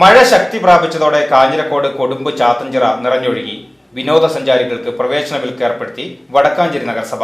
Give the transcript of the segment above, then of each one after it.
മഴ ശക്തി പ്രാപിച്ചതോടെ കാഞ്ഞിരക്കോട് കൊടുമ്പ് ചാത്തഞ്ചിറ നിറഞ്ഞൊഴുകി വിനോദസഞ്ചാരികൾക്ക് പ്രവേശന വിലക്ക് ഏർപ്പെടുത്തി വടക്കാഞ്ചേരി നഗരസഭ.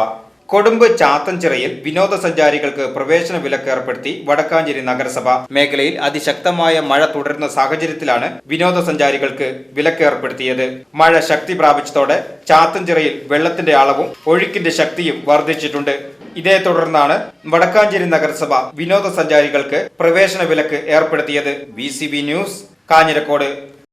കൊടുമ്പ് ചാത്തഞ്ചിറയിൽ വിനോദസഞ്ചാരികൾക്ക് പ്രവേശന വിലക്ക് ഏർപ്പെടുത്തി വടക്കാഞ്ചേരി നഗരസഭ. മേഖലയിൽ അതിശക്തമായ മഴ തുടരുന്ന സാഹചര്യത്തിലാണ് വിനോദസഞ്ചാരികൾക്ക് വിലക്ക് ഏർപ്പെടുത്തിയത്. മഴ ശക്തി പ്രാപിച്ചതോടെ ചാത്തഞ്ചിറയിൽ വെള്ളത്തിന്റെ അളവും ഒഴുക്കിന്റെ ശക്തിയും വർദ്ധിച്ചിട്ടുണ്ട്. ഇതേ തുടർന്നാണ് വടക്കാഞ്ചേരി നഗരസഭ വിനോദസഞ്ചാരികൾക്ക് പ്രവേശന വിലക്ക് ഏർപ്പെടുത്തിയത്. B news Kanjirakode.